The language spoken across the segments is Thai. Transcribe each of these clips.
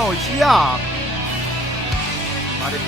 แล้วเชี่ยมาดิ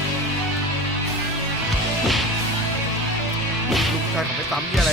ลูกชายของไม่ซ้ำที่อะไร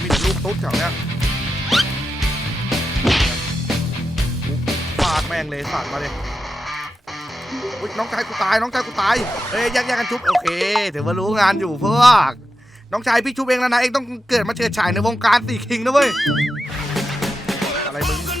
มีแต่ลูกตุ๊ดแถวเนี้ยฟาดแม่งเลยฟาดมาเลยอุ๊ยน้องชายกูตายน้องชายกูตายเอ้ยแยกแยกกันชุบโอเคถือว่ารู้งานอยู่พวกน้องชายพี่ชุบเองแล้วนะเองต้องเกิดมาเฉิดฉายในวงการสี่คิงนะเว้ยอะไรมึง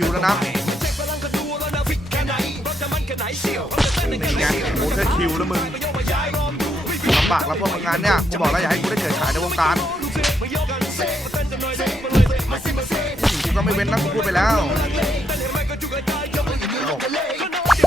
คิวแล้วนะนี่ไงโอ้เธอคิวแล้วมึงลำบากแล้วพวกมึงงานเนี่ยกูบอกแล้วอย่าให้กูได้เฉิดฉายในวงการกูก็ไม่เว้นนะกูพูดไปแล้ว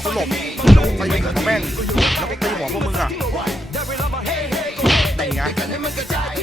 สลบสลบตีหัวแม่งแล้วก็ตีหัวพวกมึงอะนี่ไง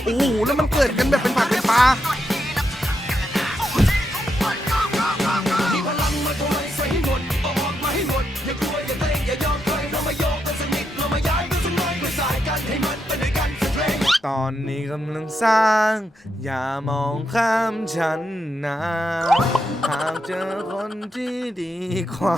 โอ้โหแล้วมันเกิดกันแบบเป็นผักเป็นปลา อนนี้กำลังสร้าง อย่ามองข้ามฉันนะหากเจอคนที่ดีกว่า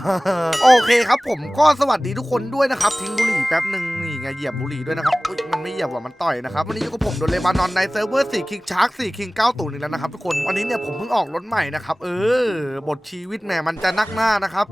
โอเคครับผมก็สวัสดีทุกคนด้วยนะครับ ทิ้งบุหรี่แป๊บหนึ่งนี่ไงเหยียบบุหรี่ด้วยนะครับอุ๊ยมันไม่เหยียบว่ะมันต่อยนะครับวันนี้อยู่กับผมโดนเลบานอนในเซิร์ฟเวอร์สี่คิงชาร์กสี่คิงเก้าตูนอีกแล้วนะครับทุกคนวันนี้เนี่ยผมเพิ่งออกรถใหม่นะครับเออบทชีวิตแหมมันจะนักหน้านะครับ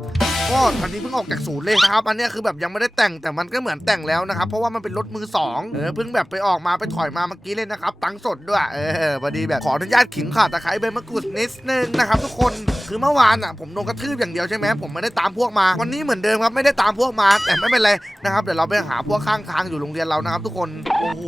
ก็อันนี้เพิ่งออกจากศูนย์เลยนะครับอันนี้คือแบบยังไม่ได้แต่งแต่มันก็เหมือนแต่งแล้วนะครับเพราะว่ามันเป็นรถมือสองเออเพิ่งแบบไปออกมาไปถอยมาเมื่อกี้เลยนะครับ ตังสดด้วยเออพอดีแบบขออนุญาตขิงข่าตะไคร้ใบมะกรูดนิดนึงนะครับทุกคนคือเมื่อวานอะผมโดนกระทืบอย่างเดียวใช่ไหมผมไม่ได้ตามพวกมา วันนี้เหมือนเดิมครับไม่ได้ตามพวกมา แต่ไม่เป็นไรนะครับเดี๋ยวเราไปหาพวกข้างทางอยู่โรงเรียนเรานะครับ ทุกคนโอ้โห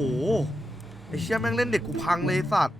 ไอ้เชี่ยแม่งเล่นเด็กกูพังเลยสัตว์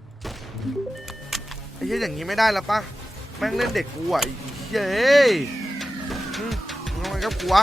ไอ้เชี่ยอย่างนี้ไม่ได้แล้วปะแม่งเล่นเด็กกูอะไอ้เชี่ยเอ้ยอืมมึงทำไมครับกูวะ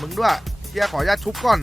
มึงด้วยเฮียขออนุญาตชุบก่อน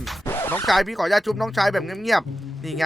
น้องชายพี่ขออนุญาตชุบน้องชายแบบเงียบๆนี่ไง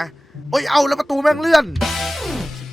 เอ้ยเอาแล้วประตูแม่งเลื่อน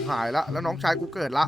หายละแล้วน้องชายกูเกิดละ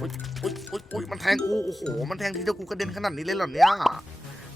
อุ้ยอุ้ยอุ้ยมันแทงกูโอ้โหมันแทงทีเดียวกูกระเด็นขนาดนี้เลยเหรอเนี่ย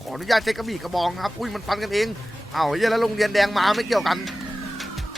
ขออนุญาตใช้กระบี่กระบองครับอุ้ยมันฟันกันเองเอาเฮียแล้วโรงเรียนแดงมาไม่เกี่ยวกัน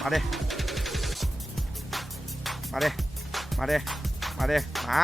มาเด้มาเด้มาเด้มาเด้มา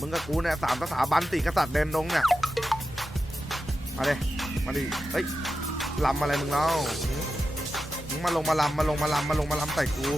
มึงกับกูเนี่ยสามภาษาบันติกษัตริย์เดินดงเนี่ยมาเดิมาดิเฮ้ย ลำอะไรมึงเล่ามึงมาลงมาลำมาลงมาลำมาลงมาลำใส่กู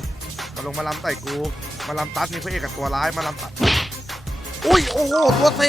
มาลงมาลำใส่กู มาลำตัดนี่พระเอกกับตัวร้ายมาลำตัด อุ้ยโอ้โหตัวเซ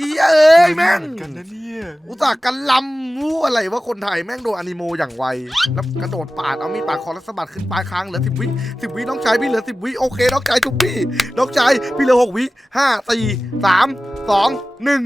อีเอ้ยแม่งกันนะเนี่ยอุตส่าห์กันลำรู้อะไรว่าคนไทยแม่งโดนอนิโมอย่างไวแล้วกระโดดปาดเอามีดปาดคอแล้วสะบัดขึ้นปลายคางเหลือสิบวิสิบวิน้องชายพี่เหลือสิบวิโอเคน้องชายจุกพี่น้องชายพี่เหลือหกวิห้าสี่สามสองหนึ่ง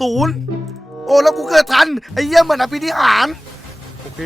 ศูนย์โอ้แล้วกูเกิดทันไอ้เยี่ยมเหมือนอภินิหารโอ เค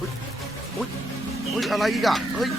อุ้ยอุ้ยอุ้ยอะไรอีกอะเฮ้ย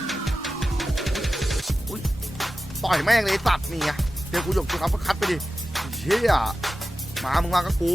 อุ้ยต่อยแม่งเลยไอ้สัตว์นี่ไงเจอกูหยกจุกอัปเปอร์คัดไปดิเชี่ยมามึงมากับกู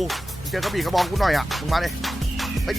เจอกระบี่กระบองกูหน่อยอะมึงมาเลยเฮ้ย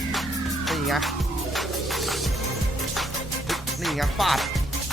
นี่ไงนี่ไงฟาด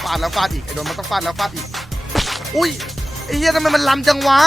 ฟาดแล้วฟาดอีกไอ้โดนมันต้องฟาดแล้วฟาดอีกอุ้ยไอ้เหี้ยทำไมมันลำจังวะ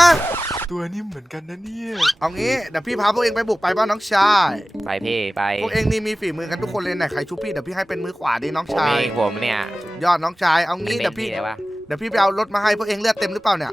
ตัวนิ่มเหมือนกันนะเนี่ย เอางี้เดี๋ยวพี่พาพวกเองไปบุกไปบ้านน้องชาย ไปพี่ไปพวกเองนี่มีฝีมือกันทุกคนเลยไหนใครชุบพี่เดี๋ยวพี่ให้เป็นมือขวาดิน้องผมชาเอยงผมเนี่ยยอดน้องชาย เอางี้เด็เดี๋ยวกพี่พี่เลยวะเดี๋ยวพี่ไปเอารถมาให้พวกเองเลือดเต็มหรือเปล่าเนี่ย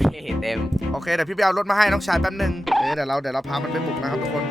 พี่เต็มโอเคเดี๋ยวพี่ไปเอารถมาให้น้องชายแป๊บนึงเดี๋ยวเราเดี๋ยวเราพามันไปบุกนะครับทุกคน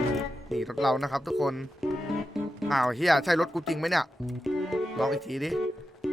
นี่รถเรานะครับทุกคนอ้าวเฮียใช่รถกูจริงไหมเนี่ยลองอีกทีดิ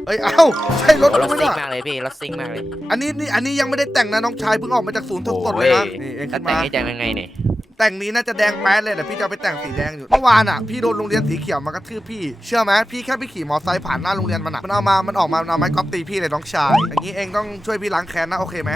เอ้ยเอ้าใช่รถโอ้รกูถไหมซิ่เนี่ยงมากเลยพี่รถซิ่งมากเลยอันนี้นี่อันนี้ยังไม่ได้แต่งนะน้องชายเพิ่งออกมาจากศูนย์สดๆเลยนะโอ้ยนี่เองแล้วขึ้นแต่งมา ให้จังยังไงเนี่ยแต่งนี้น่าจะแดงแป๊ดเลยแต่พี่จะเอาไปแต่งสีแดงอยู่เมื่อวานอะพี่โดนโรงเรียนสีเขียวมากระทืบพี่เชื่อไหมพี่แค่ไปขี่มอเตอร์ไซค์ผ่านหน้าโรงเรียนมันอะมันเอามามันออกมามันเอาไม้กอล์ฟตีพี่เลยน้องชายอย่างนี้เองต้องช่วยพี่ล้างแค้นนะโอเคไหม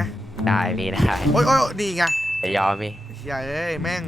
ได้พี่ได้โอ้ยโอ้ยนี่ไงจะยอมพี่ เฮียเอ้ยแม่ง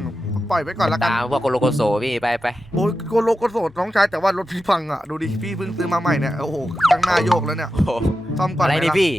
ปล่อยไว้ก่อนละกัน ตามพวกโกโลโกโซพี่ไปไปโอ้ยโกโลโกโสดน้องชายแต่ว่ารถพี่พังอะ ดูดิ พี่เพิ่งซื้อมาใหม่เนี่ย โอ้โหข้างหน้าโยกแล้วเนี่ย โอ้โหซ่อมก่อนอะไรไหมนี่ล่ะพี่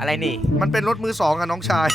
อะไรนี่มันเป็นรถมือสองอะน้องชาย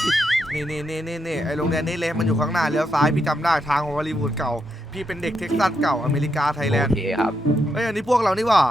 นี่นี่นี่นี่นี่ไอโรงเรียนนี้เลยมันอยู่ข้างหน้าเลี้ยวซ้ายพี่จำได้ทางของฮอลลีวูดเก่า พี่เป็นเด็กเท็กซัสเก่าอเมริกาไทยแลนโอด์เคครับเฮ้ยอันนี้พวกเรานี่หว่า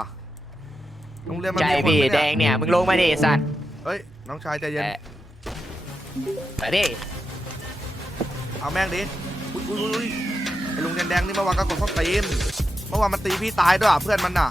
โรงเรียนมันใจมีคนพี่ไหมแดเนี่ยงเนี่ยมึงลงมาดิสัตว์เฮ้ยน้องชายใจเย็นแอะไปดิ เอาแม่งดิอุ้ยอุ้ยอุ้ยไอโรงเรียนแดงนี่เมื่อวานก็กดข้อตีนเมื่อวานมันตีพี่ตายด้วยอะเพื่อนมันอะ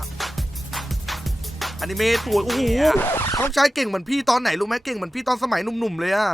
อนิเมะสวยโอ้โหน้องชายเก่งเหมือนพี่ตอนไหนรู้ไหมเก่งเหมือนพี่ตอนสมัยหนุ่มๆเลยอะ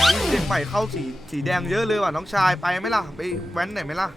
อุ๊ยเด็กใหม่เข้าสีสีแดงเยอะเลยว่ะน้องชายไปไหมล่ะไปแว้นไหนไหมล่ะ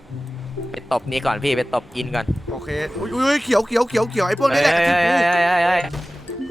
ไปตบนี่ก่อนพี่ไปตบอินก่อนโอเคอุ้ยอุ้ยเขียวเขียวเขียวเขียวไอ้พวกนี้แหละเฮ้ยที่เฮ้ยกูเฮ้ยเฮ้ยเฮ้ย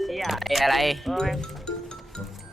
เฮียไอ้อะไร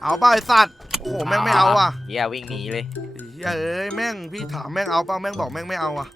เอาเปล่าไอ้สัตว์โอ้โหแม่งไม่เอาอะเฮียวิ่งหนีเลยไอ้ เหี้ยเอ้ยแม่งพี่ถามแม่งเอาเปล่าแม่งบอกแม่งไม่เอาอะ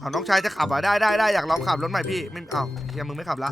เอาน้องชายจะขับอะได้ได้ได้อยากลองขับรถใหม่พี่ไม่เอาเฮียมึงไม่ขับละ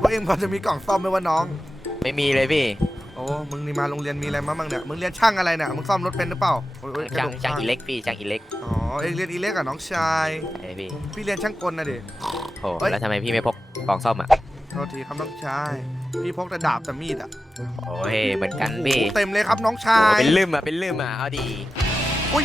พวกเองพอจะมีกล่องซ่อมไหมวะน้อง ไม่มีเลยพี่โอ้มึงนี่มาโรงเรียนมีอะไรมาบ้างเนี่ยมึงเรียนช่างอะไรเนี่ยมึงซ่อมรถเป็นหรือเปล่าโอ้ยโอ้ยกระช่างดูกช่างอิเล็กพี่ช่างอิเล็กอ๋อเองเรียนอีเล็กกับน้องชาย ไอ้พี่พี่เรียนช่างกลนะดิโอ้เฮ้ย แล้วทำไมพี่ไม่พกกล่องซ่อมอะโทษทีครับน้องชายพี่พกแต่ดาบแต่มีดอะโอ้ยเหมือนกันพี่เต็มเลยครับน้องชาโอ้ยเป็นลืมอะเป็นลืมอะเอาดี อุ้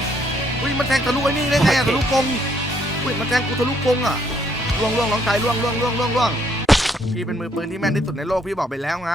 ยมันแทงทะลุไอ้นี่ได้ไงอะทะลุกรงอุ้ยมันแทงกูทะลุกรงอะล่วงล่วงน้องชายล่วงล่วงล่วงล่วงล่วงพี่เป็นมือปืนที่แม่นที่สุดในโลกพี่บอกไปแล้วไง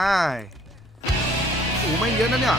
โอ้โหไม่งเยอะนะเนี่ย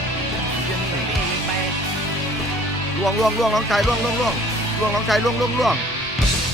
เหี้ยนี่ล่วงล่วงล่วงน้องชายล่วงล่วงล่วงล่วงน้องชายล่วงล่วงล่วง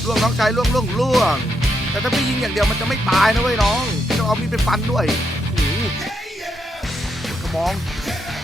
ล่วงน้องชายล่วงล่วงล่วง แต่ถ้าพี่ยิงอย่างเดียวมันจะไม่ตายนะเว้ยน้องพี่ต้องเอามีดไปฟันด้วยโอ้โหกระมอง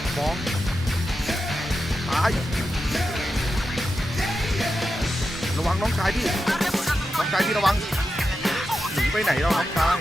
กระมองตาย ระวังน้องชายพี่ น้องชายพี่ระวัง หนีไปไหนแล้วน้องชาย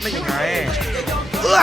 ไม่ยังไงเอ้อ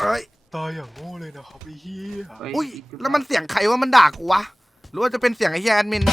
เอ้ยตายอย่างโง่เลยนะครับไอ้เหี้ยอุ้ย แล้วมันเสียงใครว่ามันด่ากูวะ หรือว่าจะเป็นเสียงไอ้แยแอดมิน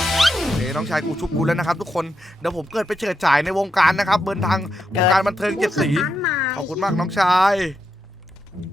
เฮ้ยน้องชายกูชุบกูแล้วนะครับทุกคน เดี๋ยวผมเกิดไปเฉิดฉายในวงการนะครับเบินทางวงการบันเทิงเจ็ดสี ขอบคุณมากน้องชาย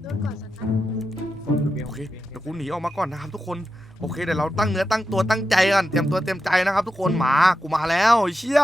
โดนก่อนสตาร์ทโอเคเดี๋ยวกูหนีออกมาก่อนนะครับทุกคน โอเคเดี๋ยวเราตั้งเนื้อตั้งตัวตั้งใจกันเตรียมตัวเตรียมใจนะครับทุกคนหมากูมาแล้วไอ้เชี่ย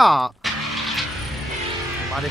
มาดิ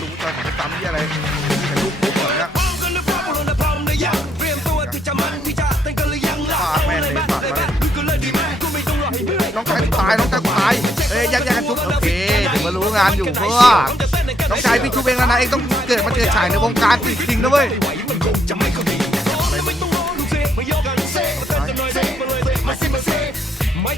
ลูกผู้ชายของไอ้ตามที่อะไรแต่ลูกปุ๊บเหรอเนี่ยฟาดแม่งเลยฟาดมาเลยน้องชายกูตายน้องชายกูตายเอ้ยยังยังกันทุบโอเคถึงมารู้งานอยู่เพื่อน้องชายพี่ชุบเองแล้วนะเองต้องเกิดมาเจอฉายในวงการจริงๆนะเว้ย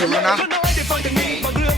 อย่าไปยุ่งกับคิวแล้วนะ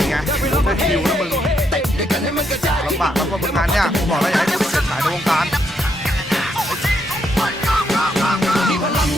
นี่ไงได้คิวแล้วมึงลำบากแล้วก็มึงงานเนี่ยกูบอกแล้วอย่าให้กูเกิดฉายในวงการ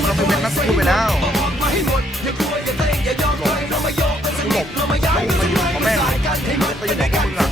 เราเป็นนักสู้ไปแล้วหลบลบแล้วมึงมาอยู่ของแม่งไปอยู่ไหนกับมึงอะ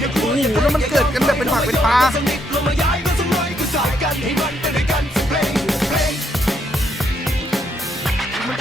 โอ้โหแล้วมันเกิดกันแบบเป็นผักเป็นปลา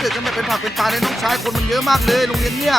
กิดกันแบบเป็นผักเป็นปลาในน้องชายคนมันเยอะมากเลยโรงเรียนเนี่ย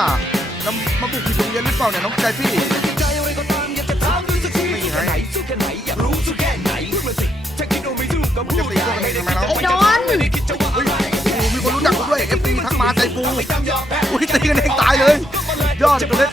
แล้วมาบุกผิดโรงเรียนหรือเปล่าเนี่ยน้องชายพี่ไม่ไงจะตีพวกกันเองทำไมเราไอ้ดอนเฮ้ยโอ้โหมีคนรู้จักกูด้วยเอฟซีทักมาใจฟูอุ้ยตีกันเองตายเลย ยอดตัวเล็ก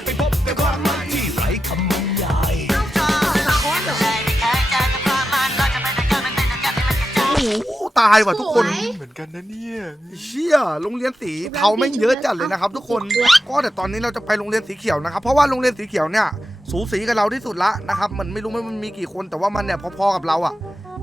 ตายว่ะทุกคน เหมือนกันนะเนี่ยเชี่ยโรงเรียนสีเทาไม่งเยอะจัดเลยนะครับ ทุกคน ก็แต่ตอนนี้เราจะไปโรงเรียนสีเขียวนะครับ เพราะว่าโรงเรียนสีเขียวเนี่ย สูสีกับเราที่สุดละนะครับ มันไม่รู้ว่ามันมีกี่คนแต่ว่ามันเนี่ยพอๆกับเราอะ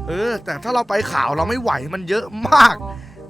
เออ แต่ถ้าเราไปข่าวเราไม่ไหวมันเยอะมาก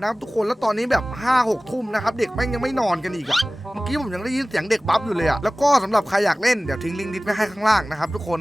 นะครับทุกคนแล้วตอนนี้แบบ5้าหกทุ่มนะครับ เด็กแม่งยังไม่นอนกันอีกอะเมื่อกี้ผมยังได้ยินเสียงเด็กบัฟอยู่เลยอะแล้วก็สำหรับใครอยากเล่นเดี๋ยวทิ้งลิงก์ดิสไว้ให้ข้างล่างนะครับทุกคน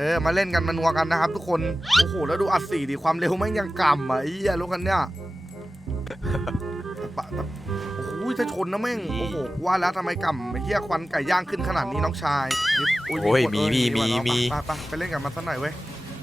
เออมาเล่นกันมานัวกันนะครับทุกคนโอ้โหแล้วดูอัดสีดิความเร็วแม่งยังกำอะไอ้เหี้ยรู้กันเนี่ยปะปะโอ้โหถ้าชนนะแม่งโอ้โหว่าแล้วทำไมกำไอ้เหี้ยควันไก่ย่างขึ้นขนาดนี้น้องชายนิดโอ้ยคนมีเอ้มีมีว่ะมีไปไปไปเล่นกับมันสักหน่อยเว้ย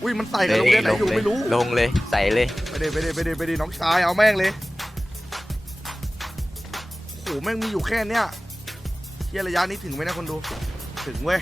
อุ้ยมันใส่กับโรงเรียนไหนอยู่ไม่รู้ลงเลยใส่เลยไปเดไปเดไปเดไปเดน้องชายเอาแม่งเลยโอ้โหแม่งมีอยู่แค่เนี้ยเหี้ยระยะนี้ถึงไหมนะคนดูถึงเว้ย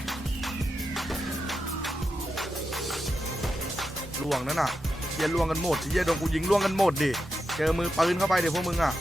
ล่วงนั่นน่ะเหี้ยล่วงกันหมดเหี้ยโดนกูยิงล่วงกันหมดดิเจอมือปืนเข้าไปเดี๋ยวพวกมึงอะ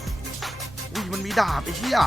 อุ้ยมันมีดาบไอ้เหี้ย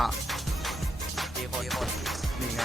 นี่ไง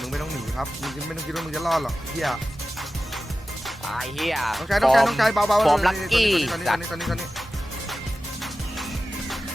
มึงไม่ต้องหนีครับมึงไม่ต้องคิดว่ามึงจะรอดหรอกเฮียตายเฮียต้องใช้ต้องใช้ต้องใช้เบาๆฟอร์มลัคกี้ตอนนี้ตจัอดนนี้ตอนนี้ตอนนี้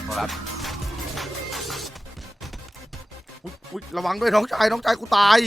ครับอุ๊ยอุ๊ยระวังด้วยน้องชายน้องชายกูตาย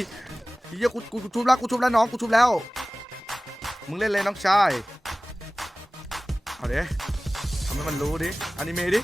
เฮียกูกูกูชุบแล้วกูชุบแล้วน้องกูชุบแล้ว มึงเล่นเลยน้องชาย เอาเดิทำให้มันรู้ดิอนิเมะดิ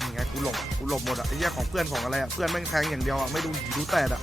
นี่ไงกูหลบกูหลบหมดอะไอ้เหี้ยของเพื่อนของอะไรอะเพื่อนแม่งแทงอย่างเดียวอะไม่ดูหีดูแตดอะ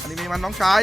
อนิเมะมันน้องชาย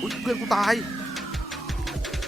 อุ้ยเพื่อนกูตาย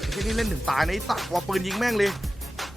ไอ้เหี้ยนี่เล่นถึงตายในะไอ้สัตว์ว่าปืนยิงแม่งเลย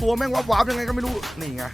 ตัวแม่งวับวับยังไงก็ไม่รู้ นี่ไง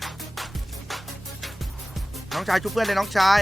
น้องชายชุบเพื่อนเลยน้องชาย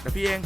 เดี๋ยวพี่เอง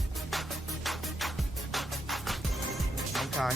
น้องชาย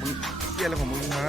มึงเฮียอะไรของมึงนะ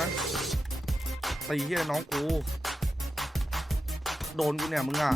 ตีเฮียน้องกู โดนกูเนี่ยมึงอะ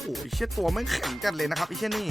โอ้ยเชี่ยตัวแม่แข็งจัดเลยนะครับไอ้เชี่ยนี่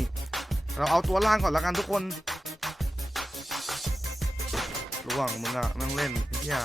เราเอาตัวล่างก่อนล้วกันทุกคน หว่างมึงอะนั่งเล่นเฮีย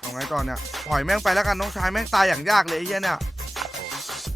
เอาไงต่อเนี่ยปล่อยแม่งไปแล้วกันน้องชายแม่งตายอย่างยากเลยไอ้เหี้ยเนี่ย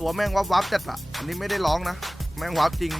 ตัวแม่งวับวับจัดอะอันนี้ไม่ได้ร้องนะแม่งวับจริง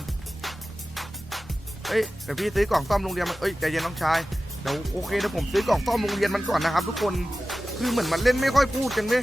เฮ้ยเดี๋ยวพี่ซื้อกล่องซ่อมโรงเรียนมันเอ้ยใจเย็นน้องชายเดี๋ยวโอเคเดี๋ยวผมซื้อกล่องซ่อมโรงเรียนมันก่อนนะครับ ทุกคนคือเหมือนมันเล่นไม่ค่อยพูดจังเลย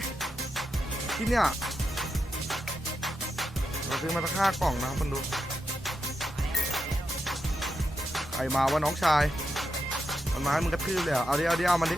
ที่เนี่ยเราซื้อมาสักห้ากล่องนะครับมันดู ใครมาวะน้องชายมันมาให้มึงกระทืบเลยเหรอเอาดิเอาดิเอามันดิ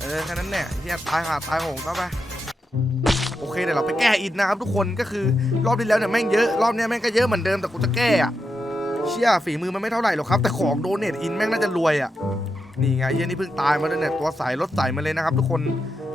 เออแค่นั้นแหละเฮียตายหาตายโหงเข้าไปโอเคเดี๋ยวเราไปแก้อินนะครับทุกคนก็คือรอบที่แล้วเนี่ยแม่งเยอะรอบเนี้ยแม่งก็เยอะเหมือนเดิมแต่กูจะแก้อะเชี่ยฝีมือมันไม่เท่าไหร่หรอกครับ แต่ของโดเนทอินแม่งน่าจะรวยอะนี่ไงเฮียนี่เพิ่งตายมาด้วยเนี่ยตัวใสรถใสมาเลยนะครับ ทุกคน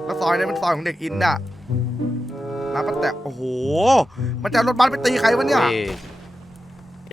แล้วซอยนี้เป็นซอยของเด็กอินอะร้าป้าแตะโอ้โห มันจะรถบัสไปตีใครวะเนี่ยเฮ้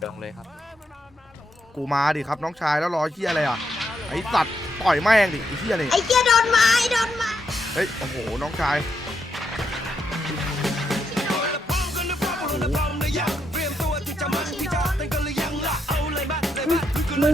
ลงเลยครับ กูมาดิครับน้องชายแล้วรอเฮียอะไรอะไอสัตว์ต่อยแม่งดิไอเฮียนี่ไอ้เกียโดนไม้โดนไม้เฮ้ยโอ้โหน้องชายมึ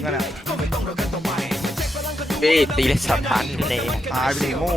งกันอะพี่ตีเลยสับพันเลยตายไปดิโง่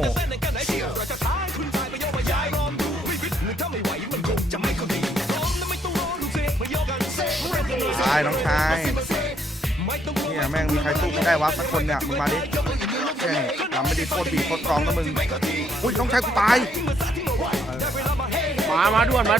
ตายน้องชายเนี่ยแม่งมีใครสู้กูได้วะสักคนเนี่ยมึงมาดิแค่นี้ทำไม่ดีโคตรบีบโคตรกรองนะมึงอุ้ยน้องชายกูตายมา มาด่วนมา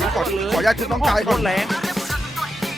ขอขออนุญาตชุดน้องชายก่อนแรง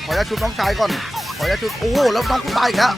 ขออนุญาตชุดน้องชายก่อน ขออนุญาตชุดโอ้โหแล้วน้องกูตายอีกแล้ว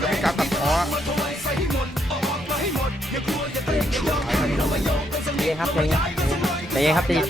แล้วมีการตัดคออะ ใจเย็นครับใจเย็นใจเย็นครับใจเย็น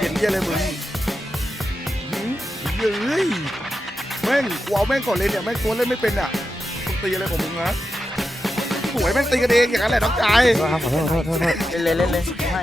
เย็นเยี่ยเลยมึงหืมเย้ยแม่งกูเอาแม่งก่อนเลยเนี่ยแม่งตัวเล่นไม่เป็นอะมึงตีอะไรของมึงนะสวยแม่งตีกันเองอย่างนั้นแหละน้องชายครับขอโทษขอโทษขอโทษเล่นเลยเล่นเลยให้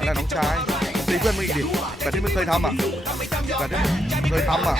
อะไรน้องชายตีเพื่อนมึงอีกดิแต่ที่มึงเคยทำอะแต่ที่มึงเคยทำอะ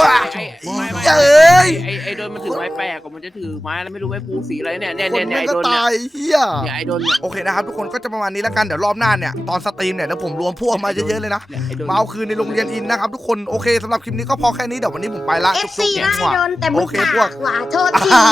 ว้าไอ้ไม่ไม่เอ้ย ไอ้ไอ้โดนมันถือไม้แปลกกว่ามันจะถือไม้แล้วไม่รู้ไม้ปูสีอะไรเนี่ยเนี่ยคเนี่ยนเนี่ยแม่งไอ้ก็โดนเนี่ยตายเฮีย เนี่ยไอ้โดนเนี่ยโอเคนะครับทุกคนก็จะประมาณนี้แล้วกันเดี๋ยวรอบหน้าเนี่ยตอนสตรีมเนี่ยเดี๋ยวผมรวมพวกมาเยอะๆเลยนะเนี่ยไอ้โดนมาเอาคืนในโรงเรียนอินนะครับทุกคนโอเคสำหรับคลิปนี้ก็พอแค่นี้เดี๋ยววันนี้ผมไปละเอจุ๊ฟบซีๆได้มั่วโดนแต่มึโองเคพวกากกว่าโทษทีอ่า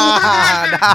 ได้